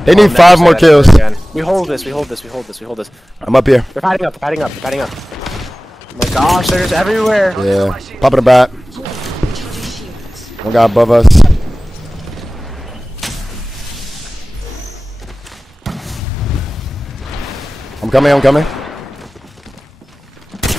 They need Never five more kills. We hold this, we hold this, we hold this, we hold this. I'm up here. They're padding up, they're padding up, they're padding up. Oh my gosh, they're just everywhere. Yeah. Popping a bat. One guy above us. I'm coming, I'm coming.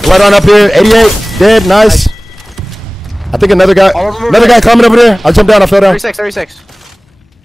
Blood on up here, 88, dead, nice. I think another guy, All of them are another guy coming over there. I jumped down, I fell down. 36, 36.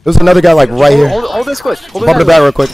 There's another guy like right Hold, here. hold, hold this glitch. Hold Pop it back real quick.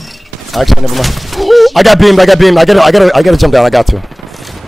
Actually, never mind. I got beamed, I got beamed. I gotta, I gotta, I gotta jump down. I got to.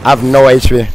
I have no HP.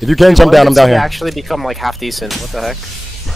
If you can jump down, I'm down here. actually become like half decent. What the heck?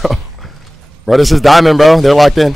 Bro, bro, this is diamond, bro. They're locked in.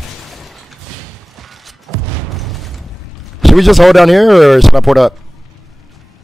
Should we just hold down here, or should I port up?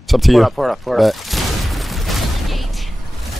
It's up to Pour you. up, pour up, pour up.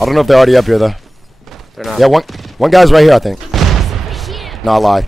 I don't know if they're already up here though. They're not. Yeah, one one guy's right here, I think. Not. Lie.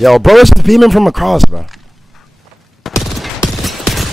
Yo, bro, it's beaming from across, bro.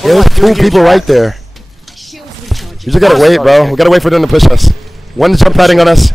Yeah, there's two people right there. You just gotta wait, bro. We gotta wait for them to push us. One jump padding on us.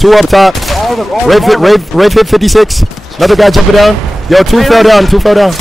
Two up top. All of them, all of Wraith them, hit, all of them. Wraith, Wraith hit 56. Another guy jumping down. Yo, two fell down. Two fell down.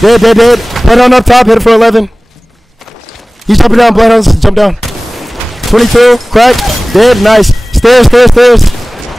Dead, dead, dead. Bloodhound up top. Hit it for 11. He's jumping down. Bloodhound's jump down. 22. Crack. Dead. Nice. Stairs, stairs, stairs.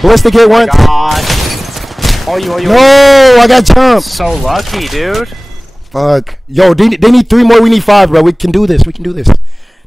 Ballistic hit one. Oh gosh. All you, all you. No, I got jumped. So lucky, dude. Fuck. Yo, they, they need three more. We need five, bro. We can do this. We can do this.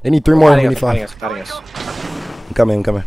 They need three more. We Padding need five. us, padding us. I'm coming. I'm coming.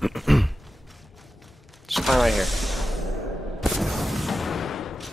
Just climb right here.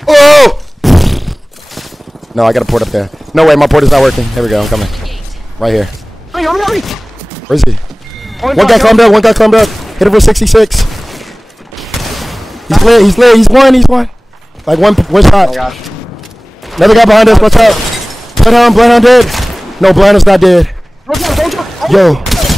Oh! No, I gotta port up there. No way, my port is not working. Here we go. I'm coming. Right here. Where is he? Oh, One guy climbed up. One guy climbed up. Hit him for 66. He's lit. He's lit. He's one. He's one. Like one. One Oh shot. my gosh. Another guy behind us. Watch out. Bloodhound. Bloodhound dead. No, Bloodhound's not dead. Don't jump, don't jump. Oh, Yo,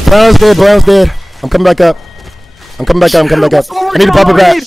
Bloodhound's dead. Bloodhound's dead. I'm coming back up. I'm coming back up. I'm coming back up. Oh, I need to pop it back.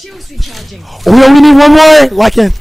Oh, we only need one more. Lock in.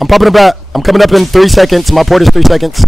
I'm popping it back. I'm coming up in three seconds. My port is three seconds.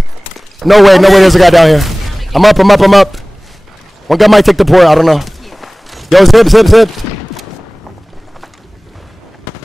No way. No way. There's a guy down here. I'm up. I'm up. I'm up. One guy might take the port. I don't know. Yo, zip, zip, zip.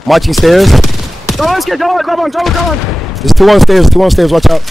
Marching stairs. Let's get. Come on, come on, come on. There's two on stairs. Two on stairs. Watch out.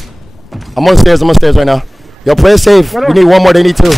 I'm on stairs. I'm on stairs right now. Yo, play it safe. We need one more. They need two.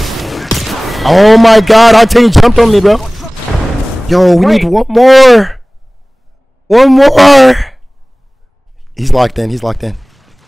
Oh my God! Octane jumped on me, bro. Yo, we need one more. One more. He's locked in. He's locked in.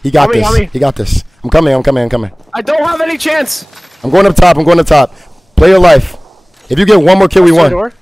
He got this. He got this. I'm coming. I'm coming. I'm coming. I don't have any chance. I'm going up top. I'm going up top. Play your life. If you get one more kill, we won. Door.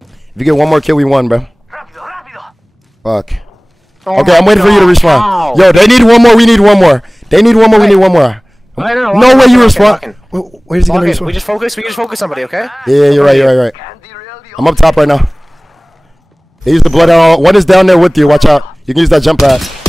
If you get one more kill, we won, bro. Fuck. Oh Okay, I'm waiting for you to respond. Ow. Yo, they need one more. We need one more. They need one more. We need one more. I know, No lock way you respond. lock Where's he gonna in. We just focus. We just focus somebody, okay? Yeah, yeah, you're right. You're right. You're right. I'm up top right now. They use the blood out. One is down there with you. Watch out. You can use that jump pad.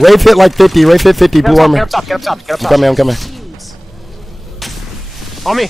Wraith hit like 50. Wraith hit 50. Get Blue armor. get up top, get up top, get up I'm coming. I'm coming. On me.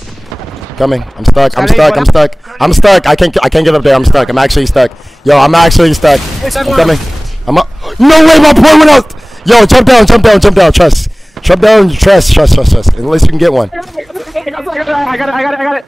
Coming. I'm stuck. I'm stuck. I'm stuck. I'm stuck. I can't. I can't get up there. I'm stuck. I'm actually stuck. Yo, I'm actually stuck. I'm coming. I'm up. No way. My point went out. Yo, jump down. Jump down. Jump down. Trust. Jump down. Trust. Trust. Trust. Trust. Unless you can get one. I got it, I got it, I got it, I got it.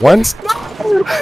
One.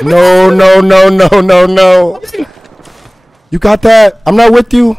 No. No. No. No. No. No. You got that. I'm not with you.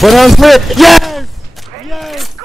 But I'm split. Yes. Yes!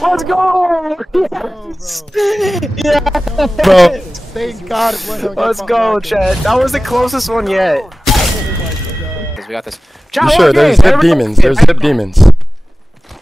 Let's go! Yes! Yeah! Bro. Thank God. Let's go, Chad. That was the closest one yet. Because we got this. Chad, You sure? There's zip demons. There's zip demons.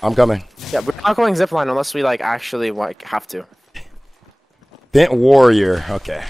I'm coming. Yeah, we're not going zipline unless we like actually like have to. Dent Warrior. Okay.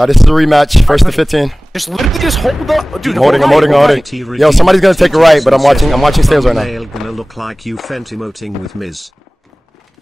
Now this is a rematch. First to 15. Just literally just hold the dude. I'm holding. I'm holding. on. I'm holding. Yo, somebody's gonna take a right, but I'm watching. I'm watching stairs right now. Gonna look like you fent emoting with Miz.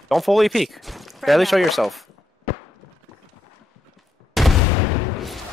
Don't fully peek. Barely show yourself.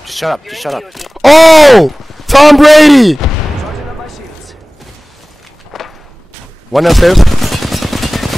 Just shut up. Just shut up. Oh, Tom Brady. One downstairs.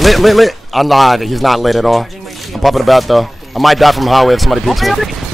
Lit, lit, lit. I'm not. He's not lit at all. I'm popping a bat though. I might die from highway if somebody peeks me.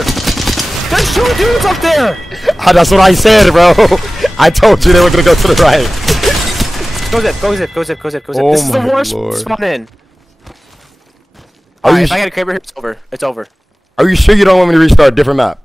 There's two dudes up there. Ah, that's what I said, bro. I told you they were gonna go to the right. Go zip. Go zip. Go zip. Go zip. Go zip. Oh this is the worst lord. spawn in. Are Alright, you, if I get a crate here, it's over. It's over. are you sure you don't want me to restart a different map?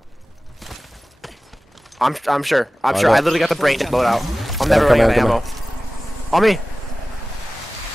I'm I'm sure. I'm I sure. know. I literally got the brain dead load out. I'm never come running out of come ammo. On me.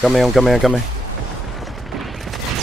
Come in, come in, come in.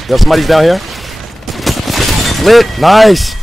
Yo, somebody's down here. Lit, nice.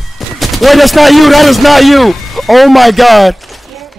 Wait, that's not you. That is not you. Oh my God.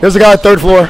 There's a guy at third floor.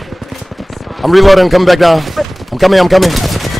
I'm reloading. Coming back down. I'm coming. I'm coming.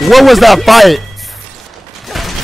What was that fight?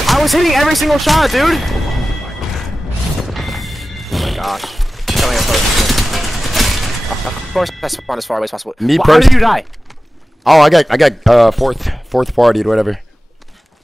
I was hitting every single shot, dude. Oh my gosh. Coming up close. Of course, I spawned as far away as possible. Me well, How did you die? Oh, I got, I got uh, fourth, fourth party or whatever.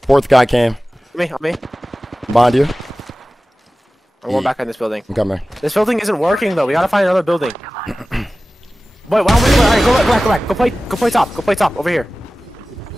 Fourth guy came. Me, on me. Behind you. I'm going back in this building. I'm coming. This building isn't working though. We gotta find another building. Wait, why don't we? Alright, go back, go back, go back. Go play, go play top. Go play top over here.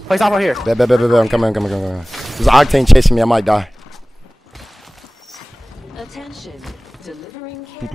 Play top over here. Bet, bet, bet, bet, bet. I'm coming. I'm coming. I'm coming. There's Octane chasing me. I might die. Attention. Delivering care.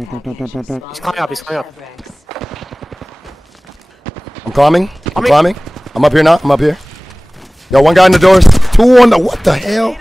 He's climbing up, he's climbing up. I'm climbing. I'm climbing. I'm up here now. I'm up here. Yo, one guy in the doors. Two on the. What the hell?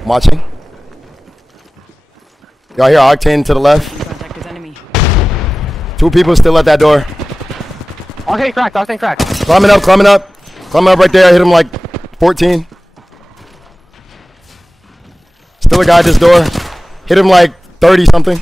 I'm watching. Y'all hear Octane to the left. Contact with enemy. Two people still at that door. Okay, cracked. Octane cracked. Climbing up, climbing up. Climbing up right there. I hit him like 14. Still a guy at this door. Hit him like 30 something.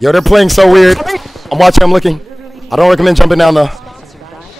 Yo, they're playing so weird. I'm watching, I'm looking. I don't recommend jumping down though.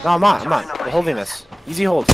No, I'm not. I'm not. We're holding this. Easy hold.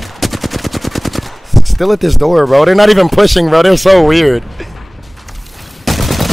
Still at this door, bro. They're not even pushing, bro. They're so weird.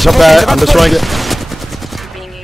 Jump that. I'm destroying it.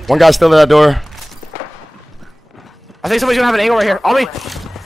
One guy's still at that door. I think somebody's gonna have an angle right here. On me.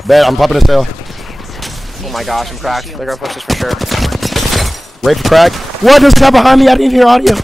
Bet, I'm popping a tail. Oh my gosh, I'm cracked. They're gonna push this for sure. Wait for crack. What? There's a guy behind me. I didn't hear audio.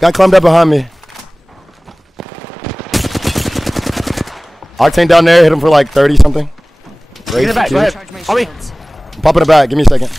Guy climbed up behind me. Octane down there, hit him for like 30 something. Get it back. Go ahead. On me. Shields. I'm popping it back. Give me a second.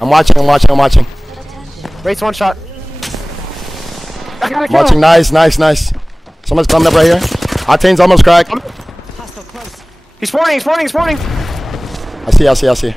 I'm watching, I'm watching, I'm watching. Rates one shot. I gotta I'm kill watching. him. Nice, nice, nice. Someone's climbing up right here. Octane's almost cracked. He's spawning. He's spawning. He's spawning. I see, I see, I see.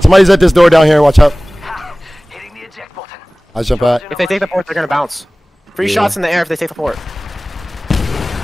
Somebody's at this door down here. Watch out. Hitting the eject button. I jump out. If they take the port, they're gonna bounce. Three Yeah. shots in the air if they take the port.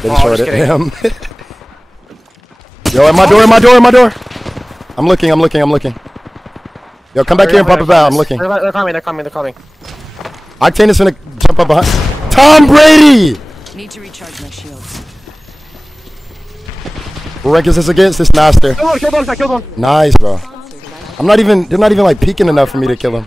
They Oh, destroyed just it. kidding. Him. Yo, at my door, at my door, at my door. I'm looking, I'm looking, I'm looking. Yo, come back here and pop it back. I'm looking. They're, they're coming. They're coming. They're coming. Octane is gonna jump up behind. Tom Brady! Need to recharge my shields. What rank is this against? This master. Kill one. Kill one. I killed one. Nice, bro. I'm not even, they're not even like peeking enough for me to kill him.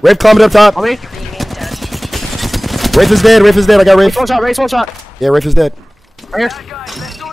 Wraith climbing up top. On me. Wraith is dead, Wraith is dead. I got Wraith. One shot. Wraith one shot. Yeah, Wraith is dead. Right here.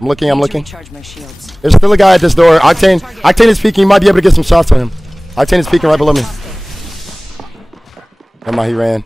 I'm looking, I'm looking. recharge my shields. There's still a guy at this door. Octane, Octane is peeking. You might be able to get some shots on him. Octane is peeking right below me. Never mind, he ran.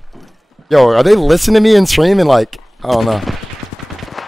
Yo, are they listening to me and streaming? Like, I don't know.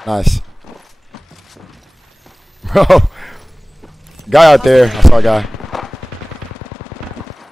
Nice. Bro. Guy out there. I saw a guy.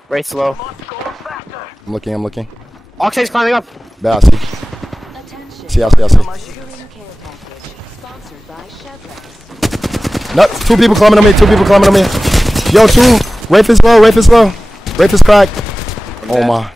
Race slow. I'm looking, I'm looking. Octane's climbing up. Yeah, I see. Attention. See, I see, I see. Delivering care package. Sponsored by Chevrolet. No, two people climbing on me. Two people climbing on me. Yo, two. Wraith is low. Wraith is low. Wraith is cracked. Oh dead. my.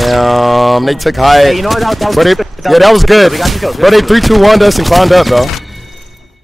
Damn, they took high. Hey, you know what? That, that was But they, good. yeah, that was good. We got two kills. We But they two kills. 3 2 1 us and climbed up, though.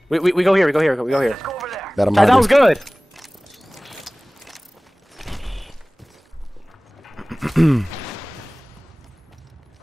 We, we, we go here. We go here. We go here. Go. That, That, that was good.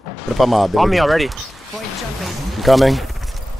What if I'm out, On me already. I'm coming.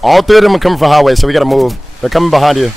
All three of them are coming from highway, so we gotta move. They're coming behind you.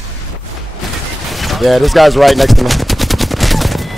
Yeah, this guy's right next to me.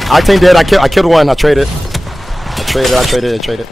Octane dead. I, kill, I killed one. I traded. I traded. I traded. I traded.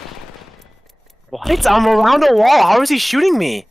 What? I'm around a wall. How is he shooting me?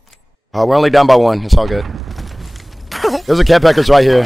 Uh, we're only down by one. It's all good. There's a cat package right here.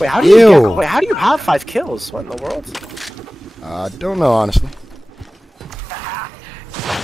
Wait, how do you get, wait, how do you have five kills? What in the world? I don't know, honestly.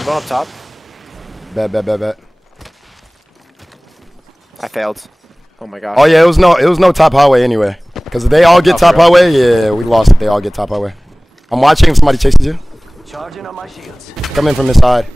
Going up top. Bet, bet, bet, bet. I failed. Oh my god. Oh yeah, it was no, it was no top highway anyway. Cause if they all get Oh, top highway, yeah, we lost. If they all get top highway. I'm watching if somebody chases you. Charging on my shields. Come in from this side.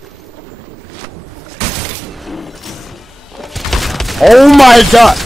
Oh my god!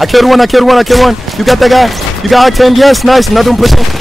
I killed one. I killed one. I killed one. You got that guy? You got Octane? Yes, nice. Another one pushing.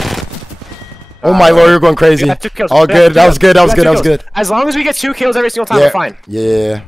Oh my lord, you're going crazy. Two kills. All good. That was good. That was good. That was good. As long as we get two kills every single time, Yeah. we're fine. Yeah.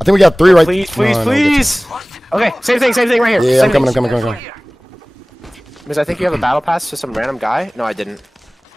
I think we got three right. Please, please, No, no, we got two. please. Okay, same thing, same thing right here. Yeah, same I'm coming. I'm coming. I'm coming. I'm coming. Because I think you have a battle pass to some random guy. No, I didn't.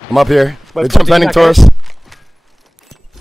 I'm up here. Wait, They're did jump landing towards get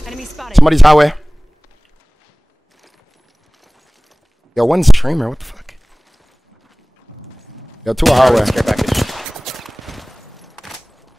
Enemy spotted. somebody's highway. Yo, one streamer. What the fuck? Yo, two a highway.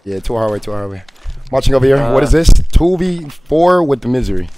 Care package. Yeah, two a way, Two a way. Watching over here. what Uh, is this? Two v four with the Mizery.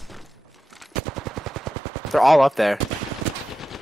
They're all up there.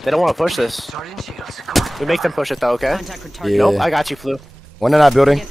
They don't want to push this. Charging shields. Come on. We make them push it though, okay? Contact with target. Yeah. Nope, I got you, Flu. One in that building.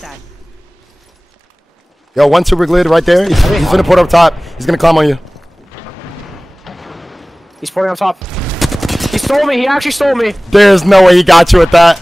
Yo, one super glid right there. He's, he's gonna put up top. He's gonna climb on you. He's pouring on top. He stole me. He actually stole me. There's no way he got you with that.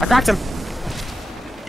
I cracked him.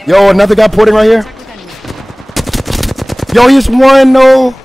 Yo, another guy porting right here. Contact with enemy. Yo, he's one. No.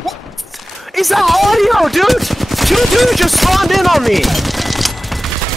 Is that audio, dude? Two dudes just spawned in on me.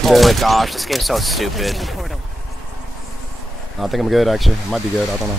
Oh my gosh, this game's so stupid. Placing a portal. No, I think I'm good actually. Might be good. I don't know.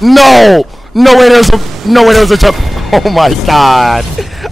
No! No way there's a no way there's a jump. Oh my god.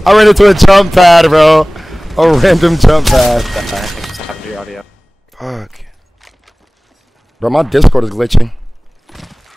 I ran into a jump pad, bro. A random jump pad. What the heck just happened to your audio? Fuck. Bro, my Discord is glitching.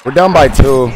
We're down by two.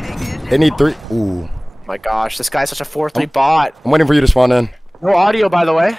They need three. Ooh. My gosh, this guy's such a 4-3 bot. I'm waiting for you to spawn in. No audio, by the way.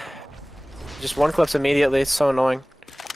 Just one clips immediately. It's so annoying.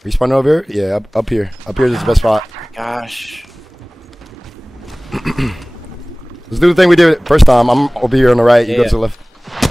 You spawn over here? Yeah, up, up here. Up here is the best spot. Gosh. Let's do the thing we did first time. I'm over here on the right. You go yeah. to the left.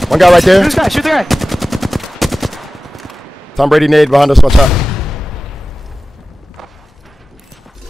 One guy right there. Shoot this guy. Shoot the guy. Tom Brady nade behind us. Watch out.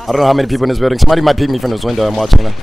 I don't know how many people in this building. Somebody might peek me from this window. I'm watching them.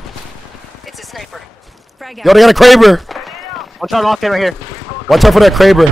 It's a sniper. Frag Yo, they got a Kraber. One shot locked in right here. Watch out for that Kraber.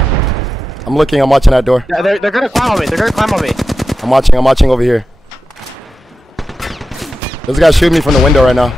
I'm looking. I'm watching that door. Yeah, they're, they're gonna climb on me. They're gonna climb on me. I'm watching. I'm watching over here. This guy shooting me from the window right now.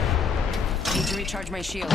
Need to recharge my shields.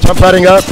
Jump fighting up.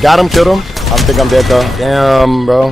Got him. Killed him. I think I'm dead though. Damn, bro.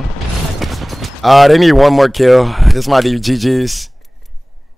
Uh, they need one more kill. This might be GG's.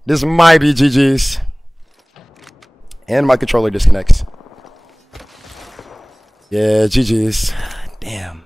This might be GG's. And my controller disconnects. Yeah, GG's. Damn.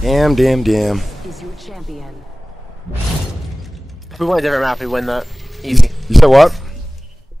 Damn, damn, damn. Is your champion. If we went a different map, we win that. Easy. You said what?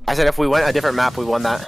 I said if we went a different map, we won that.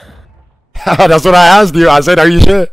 That's what I asked you. I said, are you sure?